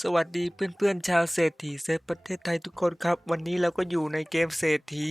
สวัสดีเพื่อนๆชาวเศรษฐีเซฟประเทศไทยทุกคนครับ วันนี้เราก็อยู่ในเกมเศรษฐี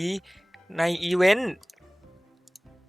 ในอีเวนต์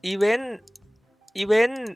อีเวนต์อีเวนต์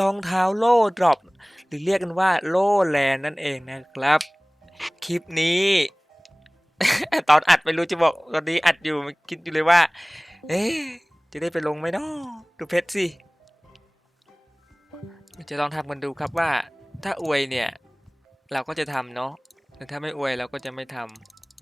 รองเท้าโล่ดรอปหรือเรียกกันว่าโล่แลนนั่นเองนะครับ คลิปนี้ ตอนอัดไม่รู้จะบอกตอนนี้อัดอยู่คิดอยู่เลยว่า เอ๊จะได้ไปลงไหมเนาะดูเพชรสิจะลองทำกันดูครับว่าถ้าอวยเนี่ย เราก็จะทำเนาะแต่ถ้าไม่อวยเราก็จะไม่ท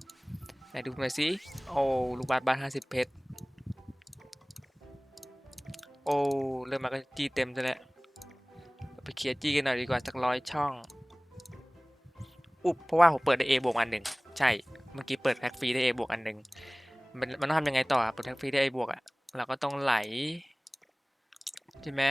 ำไหนดูหน่อยสิโอ้ลูกบาสบาสห้าสิบเพชรโอ้เริ่มมาก็จีเต็มซะแล้วไปเคลียร์จีกันหน่อยดีกว่าสักร้อยช่อง อุ๊บเพราะว่าผมเปิดได้ A บวกอันหนึ่งใช่ เมื่อกี้เปิดแพ็กฟรีได้ A บวกอันหนึ่งมันมันต้องทำยังไงต่ออะเปิดแพ็กฟรีได้ A บวกอะเราก็ต้องไหลใช่ไหม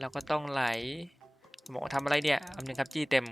เราก็ต้องไหลบอทำอะไรเนี่ยอันหนึ่งครับจี้เต็ม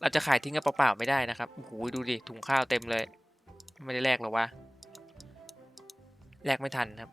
เราจะขายทิ้งกันเปล่าๆไม่ได้นะครับโอ้โหดูดิถุงข้าวเต็มเลย ไม่ได้แลกหรอวะแลกไม่ทันครับ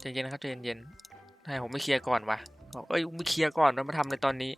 ใจเย็นนะครับใจเย็นๆให้ผมไม่เคลียร์ก่อนวะบอกเอ้ยไม่เคลียร์ก่อนแล้วมาทำในตอนนี้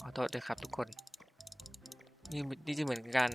ขอโทษด้วยครับทุกคน นี่นี่จะเหมือนการ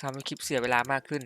ทำให้คลิปเสียเวลามากขึ้น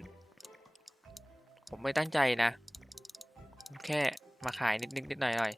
ผมไม่ตั้งใจนะ แค่มาขายนิดนิดนิดหน่อยหน่อย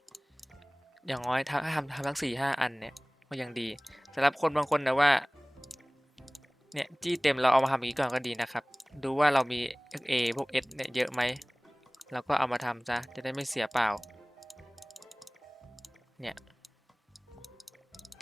อย่างน้อยถ้าทำทำทั้งสี่ห้าอันเนี่ยก็ยังดีสำหรับคนบางคนนะว่าเนี่ยจี้เต็มเราเอามาทำอย่างนี้ก่อนก็ดีนะครับ ดูว่าเรามี XA พวก S เนี่ยเยอะไหมเราก็เอามาทำซะจะได้ไม่เสียเปล่าเนี่ย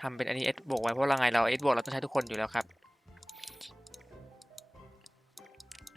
ทำเป็นอันนี้ S บวกไว้เพราะเราไงเรา S บวกเราต้องใช้ทุกคนอยู่แล้วครับ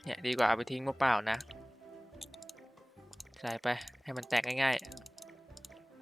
เนี่ยดีกว่าเอาไปทิ้งเปล่าๆนะใส่ไปให้มันแตกง่ายๆ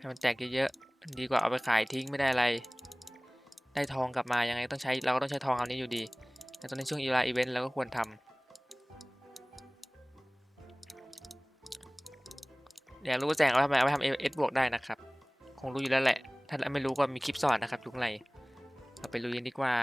ให้มันแตกเยอะๆ ดีกว่าเอาไปขายทิ้งไม่ได้อะไร ได้ทองกลับมายังไงต้องใช้เราก็ต้องใช้ทองเอานี้อยู่ดีแต่ตอนในช่วงอีลาอีเวนต์เราก็ควรทำอยากรู้ว่าแจงเอาไปทำไมเอาไปทำเอสบวกได้นะครับ คงรู้อยู่แล้วแหละ ถ้าไม่รู้ก็มีคลิปสอนนะครับทุกไรเราไปลุยกันดีกว่า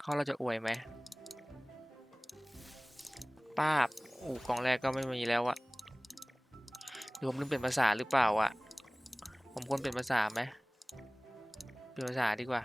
เขาเราจะอวยไหมป้าบอูกล่องแรกก็ไม่มีแล้วอะ หรือผมลืมเปลี่ยนภาษาหรือเปล่าอะผมควรเปลี่ยนภาษาไหมเปลี่ยนภาษาดีกว่า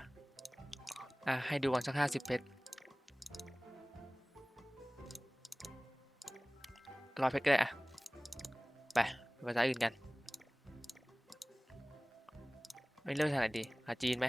อะ ให้ดูก่อนสักห้าสิบเพชรร้อยเพชรก็ได้อะไปภาษาอื่นกันไม่เลือกภาษาไหนดีภาษาจีนไหม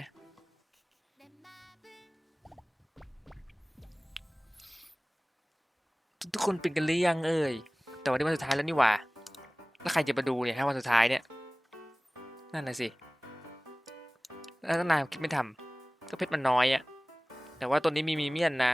ทุกคนเป็นกันหรือยังเอ่ยแต่วันนี้วันสุดท้ายแล้วนี่หว่า แล้วใครจะมาดูเนี่ยถ้าวันสุดท้ายเนี่ย นั่นน่ะสิ แล้วนานคิดไม่ทำก็เพชรมันน้อยอะแต่ว่าตัวนี้มีมีเมียนนะ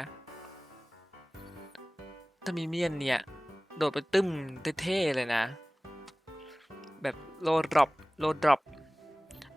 ถ้ามีเมียนเนี่ย โดดไปตึ้มเท่ๆเลยนะ แบบโลดรอปโลดรอป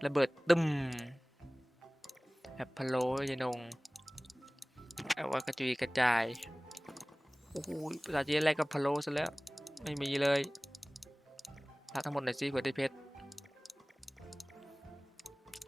ระเบิดตึ้มแบบพะโล้ยนงเอาว่ากระจุยกระจาย โอ้โหภาษาจีนแรกกับพะโล้ซะแล้ว ไม่มีเลย ทักทั้งหมดหน่อยสิเผื่อได้เพชร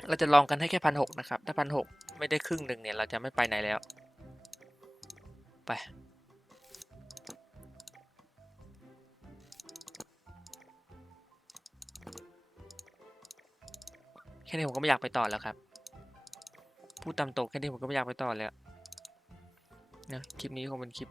เราจะลองกันให้แค่พันหกนะครับ ถ้าพันหกไม่ได้ครึ่งหนึ่งเนี่ย เราจะไม่ไปไหนแล้ว ไป แค่นี้ผมก็ไม่อยากไปต่อแล้วครับ พูดตามตรงแค่นี้ผมก็ไม่อยากไปต่อแล้วนะคลิปนี้คงเป็นคลิป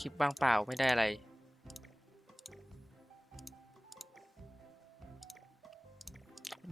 คลิปบ้างเปล่าไม่ได้อะไร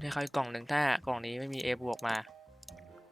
ได้เขาอีกกล่องหนึ่งถ้ากล่องนี้ไม่มี A บวกมา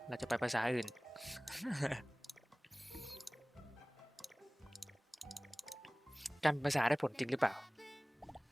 เราจะไปภาษาอื่น การภาษาได้ผลจริงหรือเปล่า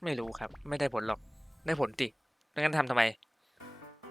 ไม่รู้ครับ ไม่ได้ผลหรอก ได้ผลจิแล้วงั้นทำทำไม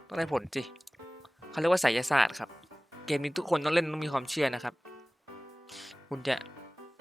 ต้องได้ผลจิเขาเรียกว่าไสยศาสตร์ครับ เกมนี้ทุกคนต้องเล่นต้องมีความเชื่อนะครับ คุณจะ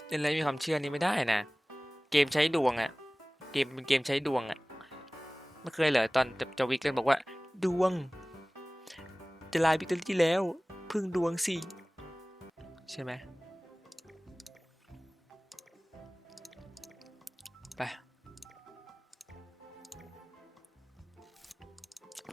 เล่นอะไรมีความเชื่อนี้ไม่ได้นะ เกมใช้ดวงอะเกมเป็นเกมใช้ดวงอะ ไม่เคยเหรอตอนจวิกเล่นบอกว่า ดวง จะลายวิกตอรี่แล้ว พึ่งดวงสิ ใช่ไหมไป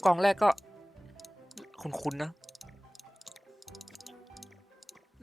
กล่องแรกก็คุ้นๆนะ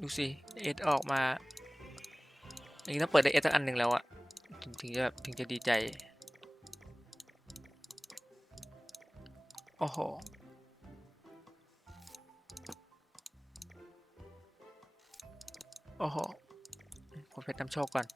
ดูสิ เอสออกมาอันนี้ต้องเปิดได้เอสสักอันหนึ่งแล้วอะถึงถึงจะแบบถึงจะดีใจ โอ้โห โอ้โห ผมเพชรนำโชคก่อน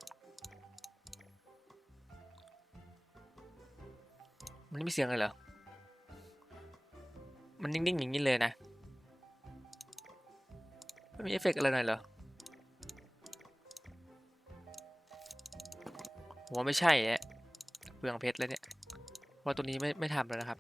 มันไม่มีเสียงเลยเหรอ มันนิ่ง ๆ อย่างนี้เลยนะ ไม่มีเอฟเฟกต์อะไรหน่อยเหรอผมว่าไม่ใช่แหละเปลืองเพชรแล้วเนี่ยเพราตัวนี้ไม่ไม่ทำแล้วนะครับ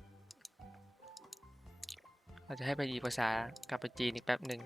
เราจะให้ไปอีภาษากลับไปจีนอีกแป๊บหนึ่ง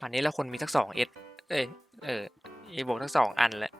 ป่านนี้เราคนมีสักสองเอสเอ้ยเออเอบวกทั้งสองอันแหละ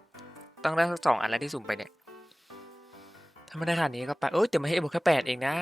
ต้องได้ทั้งสองอันแล้วที่สุ่มไปเนี่ย ถ้าไม่ได้ฐานนี้ก็ไปเอ้ยแต่มาให้เอบวกแค่แปดเองนะ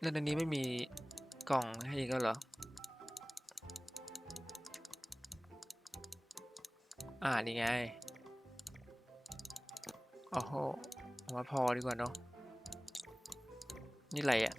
แล้วในนี้ไม่มี กล่องให้อีกแล้วเหรอ อ่านี่ไงโอ้โหมาพอดีกว่าเนาะ นี่อะไรอะ่ะ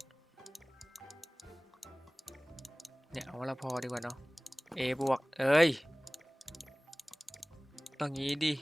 เนี่ยเอาว่าพอดีกว่าเนาะ A บวก เอ้ยต้องงี้ดิ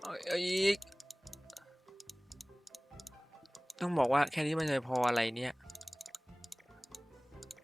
เอาเอาอีก ต้องบอกว่าแค่นี้มันจะพออะไรเนี่ย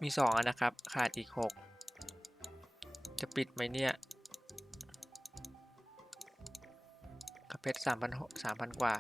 มีสองอันนะครับ ขาดอีกหกจะปิดไหมเนี่ยกระเพชรสามพันสามพันกว่า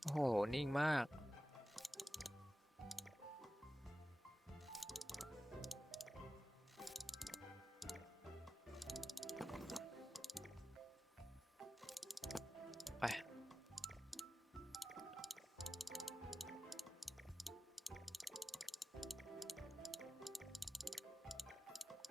โอ้โห นิ่งมาก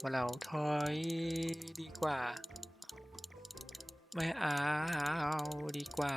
ว่าเราถอยดีกว่า ไม่เอาดีกว่า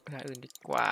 ไปทางอื่นดีกว่า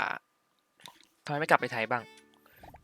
ทำไมไม่กลับไปไทยบ้าง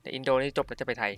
แต่อินโดนี่จบแล้วจะไปไทย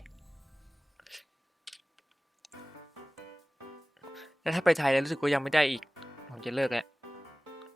แล้วถ้าไปไทยแล้วรู้สึกว่ายังไม่ได้อีก ผมจะเลิกแล้ว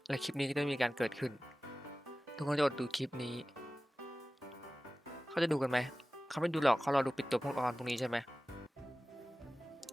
และคลิปนี้ก็จะมีการเกิดขึ้น ทุกคนจะอดดูคลิปนี้ เขาจะดูกันไหม เขาไม่ดูหรอกเขารอดูปิดตัวพวกออนพวกนี้ใช่ไหม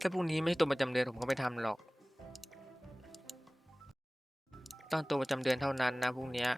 ถ้าพรุ่งนี้ไม่ตัวประจำเดือนผมก็ไม่ทำหรอก ต้องตัวประจำเดือนเท่านั้นนะพรุ่งเนี้ย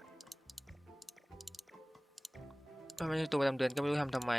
ถ้าไม่ใช่ตัวประจำเดือนก็ไม่รู้ทำทำไม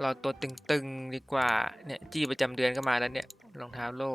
เราตัวตึงๆดีกว่า เนี่ยจี้ประจำเดือนก็มาแล้วเนี่ยรองเท้าโล่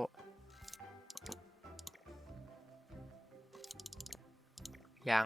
ยัง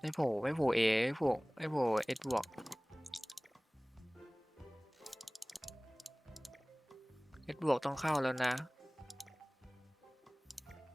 ไม่โผล่ไม่โผล่เอไม่โผล่ไม่โผล่เอสบวก เอสบวกต้องเข้าแล้วนะ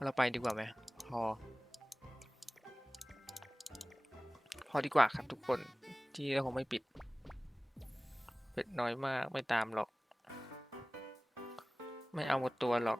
เราไปดีกว่าไหมพอ พอดีกว่าครับทุกคนที่เราคงไม่ปิด เป็ดน้อยมากไม่ตามหรอก ไม่เอาหมดตัวหรอก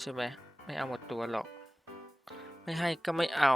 ใช่ไหมไม่เอาหมดตัวหรอก ไม่ให้ก็ไม่เอา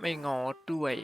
ไม่งอด้วย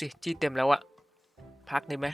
สิจี้เต็มแล้วอะพักได้ไหม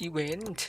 อีเวนต์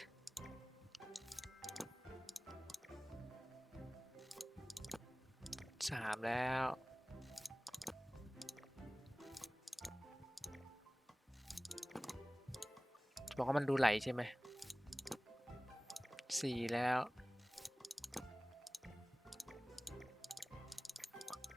สามแล้วบอกว่ามันดูไหลใช่ไหมสี่แล้ว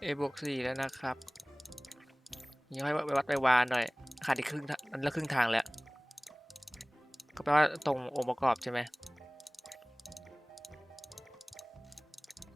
เอบวกสี่แล้วนะครับยังให้ไปวัดไปวานหน่อยขาดอีกครึ่งทางมันละครึ่งทางแล้ว ก็แปลว่าตรงองค์ประกอบใช่ไหม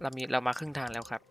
เรามีเรามาครึ่งทางแล้วครับ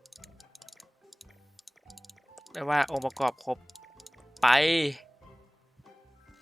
แปลว่าองค์ประกอบครบไป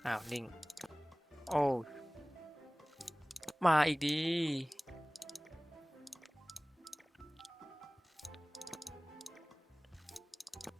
อ้าวนิ่งโอ้มาอีกดี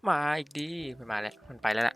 มาอีกดีไม่มาแล้ว มันไปแล้วล่ะ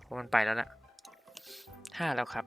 เพราะมันไปแล้วล่ะห้าแล้วครับ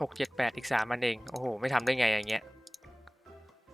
หกเจ็ดแปดอีกสามมันเอง โอ้โห ไม่ทำได้ไงอย่างเงี้ย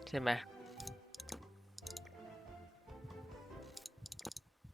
ใช่ไหม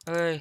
เอ้ย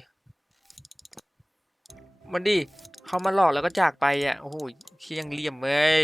มันดิ เขามาหลอกแล้วก็จากไปอะ โอ้โหเคียงเลี่ยมเลย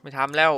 ไม่ทำแล้ว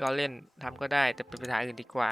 เราเล่นทำก็ได้แต่เป็นปัญหาอื่นดีกว่า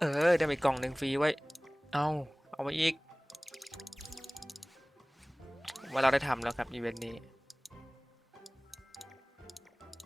เออ ได้ไปกล่องหนึ่งฟรีไว้ เอา เอามาอีก ว่าเราได้ทำแล้วครับอีเวนต์นี้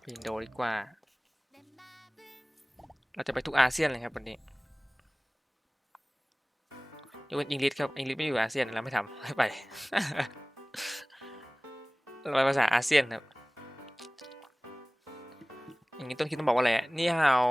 ไปอินโดดีกว่า เราจะไปทุกอาเซียนเลยครับวันนี้ยกเว้นอังกฤษครับอังกฤษไม่อยู่อาเซียนเราไม่ทำไม่ไปเราไปภาษาอาเซียนครับอย่างนี้ต้นคิดต้องบอกว่าอะไรนี่ฮาว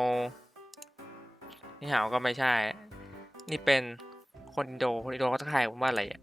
นี่ฮาวก็ไม่ใช่ นี่เป็น คนอินโดคนอินโดเขาทักทายผมว่าอะไรอะ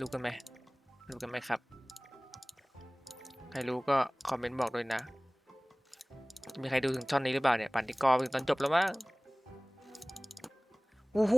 รู้กันไหมรู้กันไหมครับ ใครรู้ก็คอมเมนต์บอกด้วยนะ มีใครดูถึงช่อนนี้หรือเปล่าเนี่ยปั่นที่กอไปถึงตอนจบแล้วมั้งโอ้โห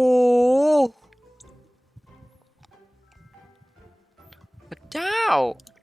พระเจ้า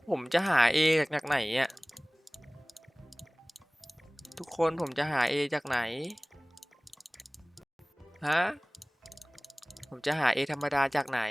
ผมจะหา A จากไหนอะทุกคนผมจะหา A จากไหน ฮะ ผมจะหา A ธรรมดาจากไหน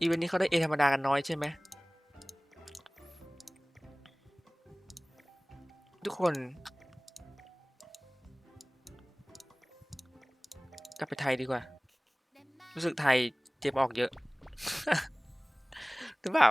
อีเวนต์นี้เขาได้ A ธรรมดากันน้อยใช่ไหม ทุกคน กลับไปไทยดีกว่า รู้สึกไทยเจ็บออกเยอะ หรือเปล่า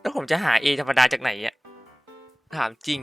แล้วผมจะหา A ธรรมดาจากไหนอะ ถามจริง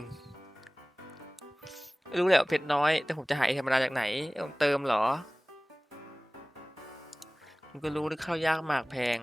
รู้แหละเพชรน้อย แต่ผมจะหา A ธรรมดาจากไหนต้องเติมเหรอมันก็รู้ว่าข้าวยากหมากแพง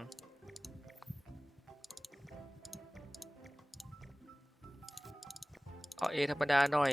เอา A ธรรมดาหน่อย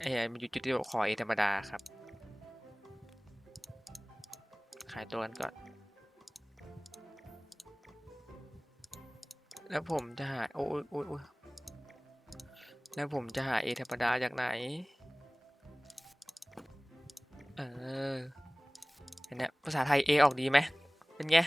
ไอ้มันอยู่จุดที่บอกขอ A ธรรมดาครับ ขายตัวกันก่อน แล้วผมจะหา โอ้ยโอ้ยโอ้ยแล้วผมจะหา A ธรรมดาจากไหน เออเห็นไหมภาษาไทย A ออกดีไหมเป็นไง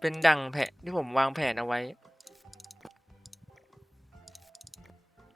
เป็นดังแผนที่ผมวางแผนเอาไว้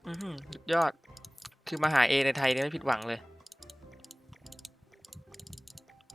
อือหือยอด คือมาหา A ในไทยเนี่ยไม่ผิดหวังเลย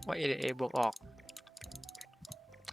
ว่า A เ A บวกออก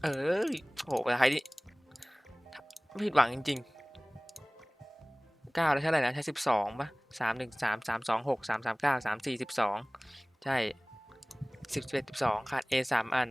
เออโหภาษาไทยนี่ไม่ผิดหวังจริงๆเก้าแล้วเท่าไหร่นะ ใช้สิบสองปะสามหนึ่งสามสามสองหกสามสามเก้าสามสี่สิบสอง ใช่สิบเอ็ดสิบสองขาด A สามอัน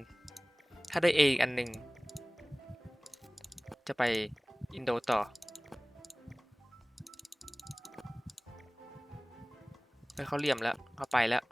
ถ้าได้ A อีกอันหนึ่ง จะไปอินโดต่อไปเขาเหลี่ยมแล้วเขาไปแล้ว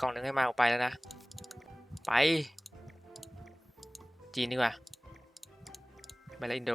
กล่องหนึ่งให้มาเอาไปแล้วนะ ไป จีนดีกว่า ไปแล้วอินโด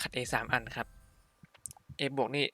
ขัด A สามอันครับ A บวกนี่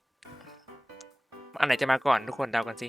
อันไหนจะมาก่อนทุกคนเดากันสิ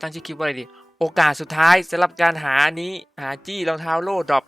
ตั้งชื่อคลิปว่าอะไรดี โอกาสสุดท้ายสำหรับการหานี้หาจี้รองเท้าโล่ดรอป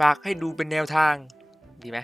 ฝากให้ดูเป็นแนวทางดีไหม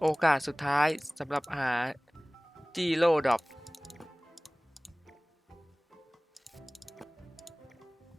โอกาสสุดท้ายสำหรับหาจี้โล่ดรอป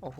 โอ้โห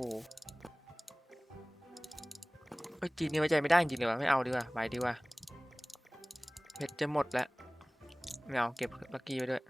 เอ้ยจีนนี่ไว้ใจไม่ได้จริงเลยวะไม่เอาดีกว่าไปดีกว่าเพชรจะหมดแล้วไม่เอาเก็บลักกี้ไว้ด้วย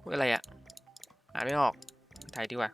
พูดอะไรอะอ่านไม่ออกไทยดีกว่า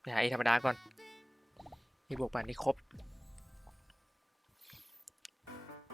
ไปหาเอธรรมดาก่อนมีบวกปันที่ครบ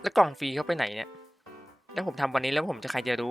แล้วกล่องฟรีเขาไปไหนเนี่ย แล้วผมทำวันนี้แล้วผมจะใครจะดู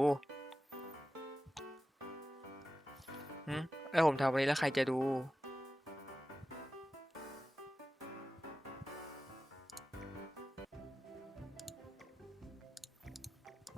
แล้วผมทำวันนี้แล้วใครจะดู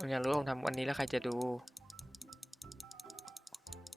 ผมอยากรู้ว่าผมทำวันนี้แล้วใครจะดู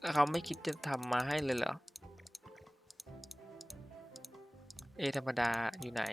แล้วเขาไม่คิดจะทำมาให้เลยเหรอ เอธรรมดาอยู่ไหน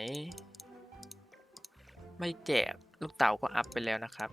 ไม่แจกลูกเต่าก็อัพไปแล้วนะครับ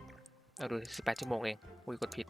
เราดู18ชั่วโมงเอง อุ้ยกดผิด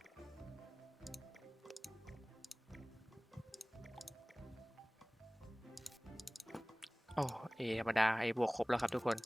โอ้เอธรรมดาเอบวกครบแล้วครับทุกคน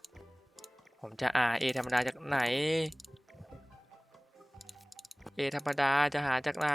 ผมจะ R A ธรรมดาจากไหน ธรรมดาจะหาจากไหน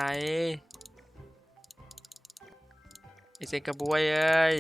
ไอเซนกระบวยเอ้ย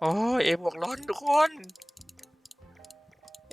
โอ้ย A บวกล้นทุกคน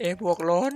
A บวกล้น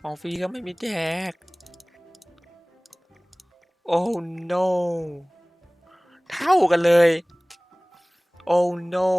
ของฟรีก็ไม่มีแจก โอ้ no เท่ากันเลย โอ้ no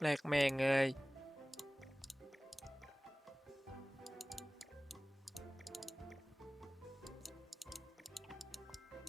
แหลกแมงเลย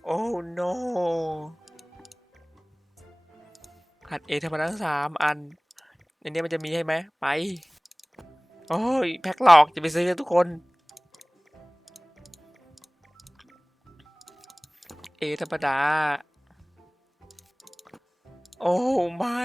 โอ้ no ขัดเอธรรมดาทั้งสามอันในนี้มันจะมีให้ไหมไป โอ้ย แพ็คหลอกจะไปซื้อกันทุกคน เอธรรมดา โอ้ไม่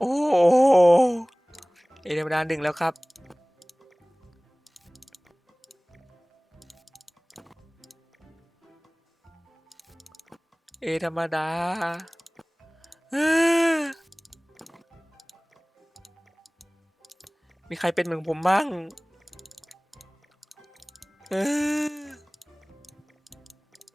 โอ้เอธรรมดาหนึ่งแล้วครับ เอธรรมดาอมีใครเป็นเหมือนผมบ้าง ไ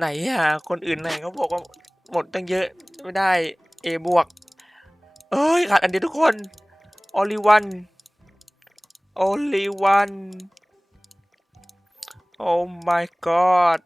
หนอะคนอื่นไหนเขาบอกว่าหมดตั้งเยอะไม่ได้ A บวก เอ้ย ขาดอันเดียวทุกคน only one only one oh my god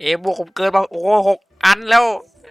เอบวกผมเกินมาโอ้หกอันแล้ว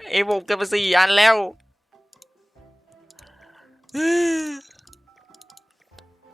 เอบวกเกินมาสี่อันแล้ว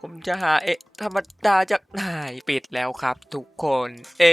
ผมจะหาเอะธรรมดาจากไหนปิดแล้วครับทุกคน เอ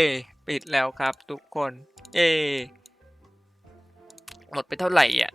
ปิดแล้วครับทุกคน เอ หมดไปเท่าไหร่อะ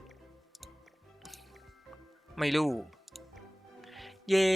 ไม่รู้ เย่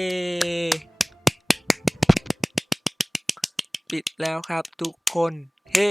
ปิดแล้วครับทุกคน เฮ้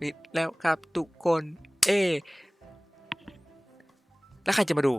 ปิดแล้วครับทุกคน เอ แล้วใครจะมาดู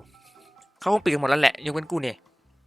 เขาคงปิดกันหมดแล้วแหละยกเว้นกูเนี่ย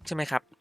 ใช่ไหมครับ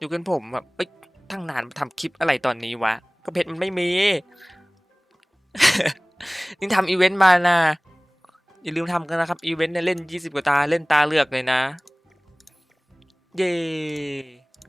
อยกเว้นผมแบบเอ้ยตั้งนานมาทำคลิปอะไรตอนนี้วะ ก็เพจมันไม่มี นี่ทำอีเวนต์มานะ อย่าลืมทำกันนะครับ อีเวนต์เนี่ยเล่น20กว่าตา เล่นตาเลือกเลยนะ เย้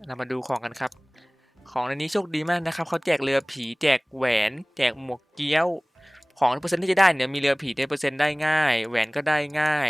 เรามาดูของกันครับ ของในนี้โชคดีมากนะครับ เขาแจกเรือผี แจกแหวน แจกหมวกเกี้ยว ของเปอร์เซ็นต์ที่จะได้เนี่ย มีเรือผีได้เปอร์เซ็นต์ได้ง่าย แหวนก็ได้ง่าย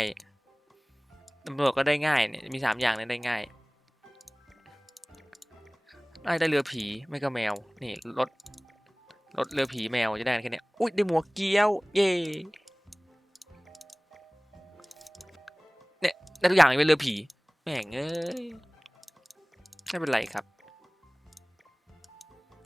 ตำรวจก็ได้ง่ายเนี่ย มีสามอย่างเนี่ยได้ง่าย ได้ได้เรือผีไม่ก็แมว นี่รถรถเรือผีแมวจะได้แค่นี้อุ้ยได้หมวกเกี้ยว เย่เนี่ยได้ทุกอย่างเลยเป็นเรือผีแม่งเอ้ยไม่เป็นไรครับ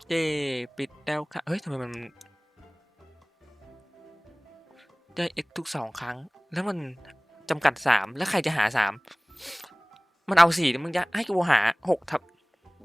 เย่ปิดแล้วค่ะเฮ้ยทำไมมัน ได้ x ทุกสองครั้ง แล้วมันจำกัดสามแล้วใครจะหาสามมันเอาสี่มึงจะให้กูหาหกทับ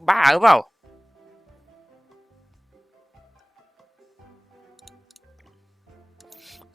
บ้าหรือเปล่า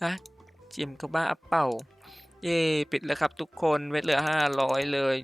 ฮะจิมก็บ้าอัปเป่า เย่ปิดแล้วครับทุกคนเวทเหลือห้าร้อยเลย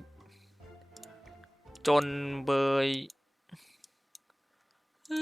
จนเบยอื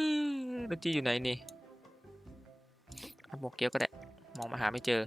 มแล้วจีอยู่ไหนนี่เอาหมวกเกี้ยวก็ได้ มองมาหาไม่เจอ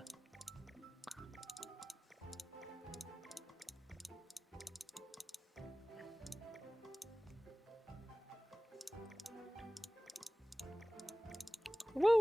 วู้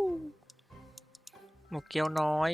หมวกเกี้ยวน้อย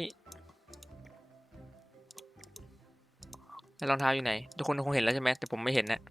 แล้วรองเท้าอยู่ไหน ทุกคนคงเห็นแล้วใช่ไหมแต่ผมไม่เห็นนะ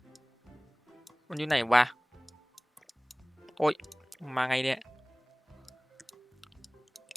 มันอยู่ไหนวะ โอ๊ยมาไงเนี่ย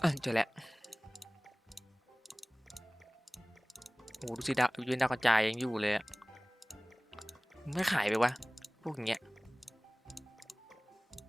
อะเจอแล้ว โอ้ดูสิดาวยืนดาวกระจายยังอยู่เลยอะไม่ขายไปวะ พวกอย่างเงี้ย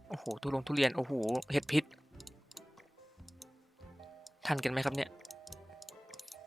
โอ้โห ทุลงทุเรียน โอ้โห เห็ดพิษ ทันกันไหมครับเนี่ย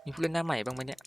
มีผู้เล่นหน้าใหม่บ้างไหมเนี่ย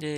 เย่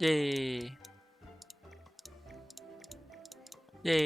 เย่เย่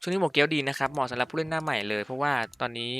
ช่วงนี้หมวกเกี้ยวดีนะครับเหมาะสำหรับผู้เล่นหน้าใหม่เลย เพราะว่าตอนนี้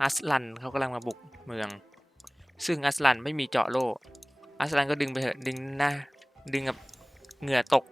อัสลันเขากำลังมาบุกเมือง ซึ่งอัสลันไม่มีเจาะโล่อัสลันก็ดึงไปเถอะดึงหน้าดึงกับเหงื่อตก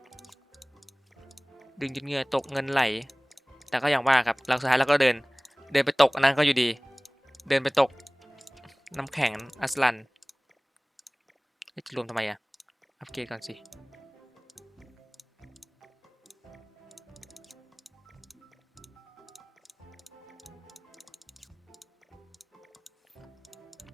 ดึงจนเหงื่อตกเงินไหล แต่ก็อย่างว่าครับเราสุดท้ายเราก็เดิน เดินไปตกอันนั้นก็อยู่ดี เดินไปตก น้ำแข็งอัสลันจะรวมทำไมอะอัปเกรดก่อนสิ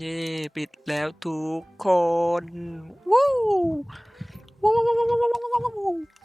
เย่ปิดแล้วทุกคน วู้วู้วู้วู้วู้วู้วู้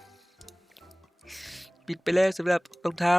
ปิดไปแล้วสำหรับรองเท้า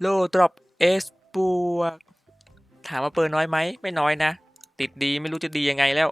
โลดรอปเอสบวกถามว่าเปิดน้อยไหมไม่น้อยนะ ติดดีไม่รู้จะดียังไงแล้ว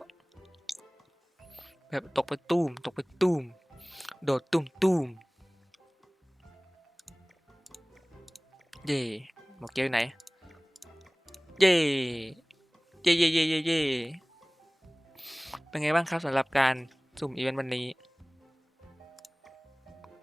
แบบตกไปตุ้มตกไปตุ้ม โดดตุ้มตุ้มเย่หมอกเกลอยู่ไหน เย่เย่เย่เย่เย่เย่เป็นไงบ้างครับสำหรับการสุ่มอีเวนต์วันนี้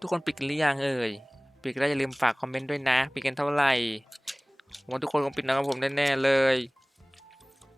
ทุกคนปิดกันหรือยังเอ่ย ปิดก็ได้อย่าลืมฝากคอมเมนต์ด้วยนะปิดกันเท่าไหร่ผมว่าทุกคนคงปิดน้อยกับผมแน่ๆเลย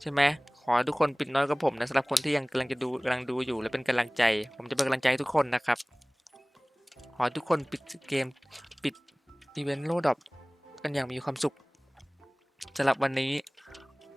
ใช่ไหมขอทุกคนปิดน้อยกับผมนะสำหรับคนที่ยังกำลังจะดูกำลังดูอยู่และเป็นกำลังใจ ผมจะเป็นกำลังใจใทุกคนนะครับ ขอทุกคนปิดเกมปิดอีเวนต์โลดอปกันอย่างมีความสุขสำหรับวันนี้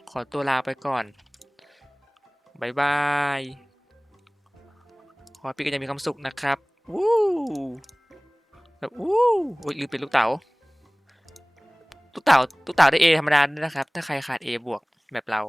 ขอตัวลาไปก่อนบายบาย ขอให้พี่กันยังมีความสุขนะครับ วู้ แบบวู้โอ้ยลืมเป็นลูกเต๋าลูกเต๋าลูกเต๋าได้เอธรรมดาด้วยนะครับ ถ้าใครขาด A บวกแบบเรา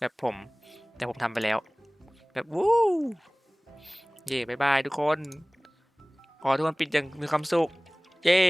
แบบผม แต่ผมทำไปแล้ว แบบวู้เย่บายบายทุกคน ขอทุกคนปิดอย่างมีความสุข เย่